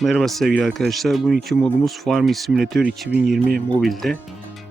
Merhaba sevgili arkadaşlar. Bugünkü modumuz Farming Simulator 2020 mobilde.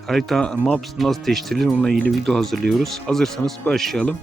Harita Maps nasıl değiştirilir onunla ilgili video hazırlıyoruz. Hazırsanız başlayalım.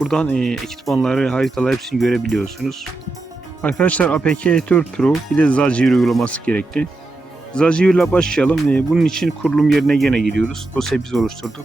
Buradan e, ekipmanları, haritaları hepsini görebiliyorsunuz. Arkadaşlar APK Editor Pro bir de Zacier uygulaması gerekli. Zacier ile başlayalım. E, bunun için kurulum yerine gene giriyoruz. Dosya biz oluşturduk.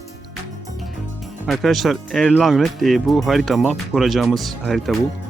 Arkadaşlar Erlangnet e, bu harita map kuracağımız harita bu.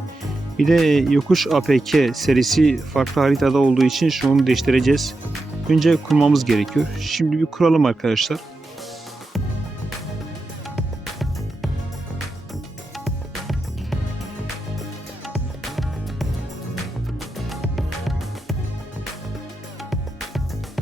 Bir de yokuş APK serisi farklı haritada olduğu için şunu değiştireceğiz. Önce kurmamız gerekiyor. Şimdi bir kuralım arkadaşlar.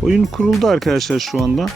Oyun kuruldu arkadaşlar şu anda.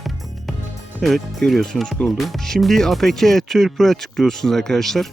Evet görüyorsunuz kuruldu. Şimdi APK Editor Pro'ya tıklıyorsunuz arkadaşlar.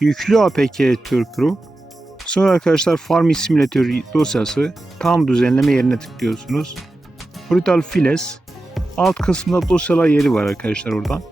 Yüklü APK Editor Pro. Sonra arkadaşlar Farming Simulator dosyası tam düzenleme yerine tıklıyorsunuz. Brutal Files alt kısmında dosyalar yeri var arkadaşlar oradan.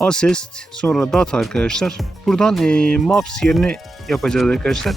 Assist sonra Data arkadaşlar. Buradan e, Maps yerini yapacağız arkadaşlar.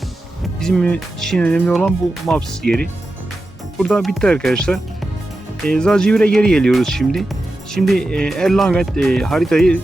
Bizim için önemli olan bu Maps yeri. Burada bitti arkadaşlar. E, Zaciver'e geri geliyoruz şimdi. Şimdi e, Erlangen e, haritayı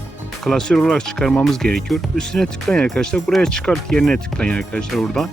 klasör olarak çıkarmamız gerekiyor. Üstüne tıklayın arkadaşlar. Buraya çıkart yerine tıklayın arkadaşlar oradan.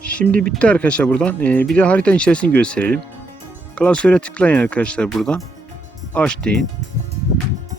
Şimdi bitti arkadaşlar buradan. Ee, bir de haritanın içerisini gösterelim. Klasöre tıklayın arkadaşlar buradan. Aç deyin.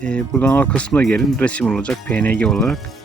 Ee, buradan alt kısmına gelin. Resim olacak PNG olarak.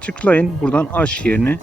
Tıklayın buradan aç yerine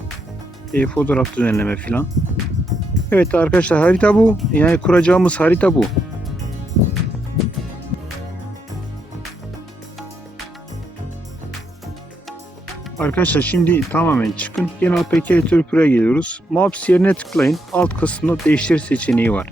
e, fotoğraf düzenleme filan. Evet arkadaşlar harita bu. Yani kuracağımız harita bu. Arkadaşlar şimdi tamamen çıkın. Genel APK Pro'ya geliyoruz. Maps yerine tıklayın. Alt kısmında değiştir seçeneği var.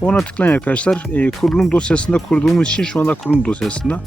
Ona tıklayın arkadaşlar. E, kurulum dosyasında kurduğumuz için şu anda kurulum dosyasında.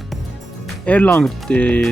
Erlang e,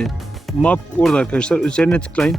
map orada arkadaşlar. Üzerine tıklayın.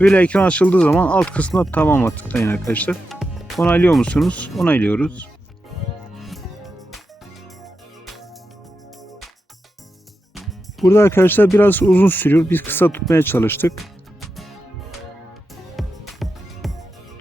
Böyle ekran açıldığı zaman alt kısmına tamama tıklayın arkadaşlar. Onaylıyor musunuz? Onaylıyoruz. Burada arkadaşlar biraz uzun sürüyor. Biz kısa tutmaya çalıştık.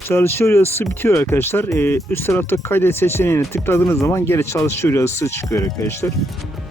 Çalışıyor yazısı bitiyor arkadaşlar. Ee, üst tarafta kaydet seçeneğine tıkladığınız zaman geri çalışıyor yazısı çıkıyor arkadaşlar.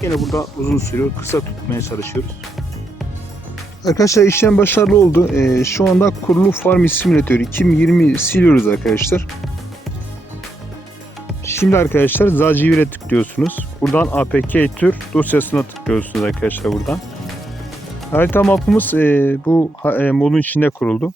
Yine burada uzun sürüyor. Kısa tutmaya çalışıyoruz. Arkadaşlar işlem başarılı oldu. Ee, şu anda kurulu Farming Simulator 2020 siliyoruz arkadaşlar. Şimdi arkadaşlar Zaciver'e tıklıyorsunuz. Buradan APK Editor dosyasına tıklıyorsunuz arkadaşlar buradan. Harita mapımız e, bu e, modun içinde kuruldu.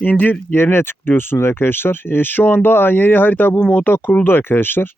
İndir yerine tıklıyorsunuz arkadaşlar. E, şu anda yeni harita bu modda kuruldu arkadaşlar.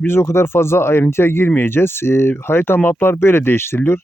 Biz o kadar fazla ayrıntıya girmeyeceğiz. E, harita maplar böyle değiştiriliyor.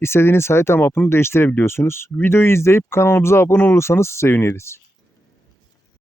İstediğiniz harita mapını değiştirebiliyorsunuz. Videoyu izleyip kanalımıza abone olursanız seviniriz.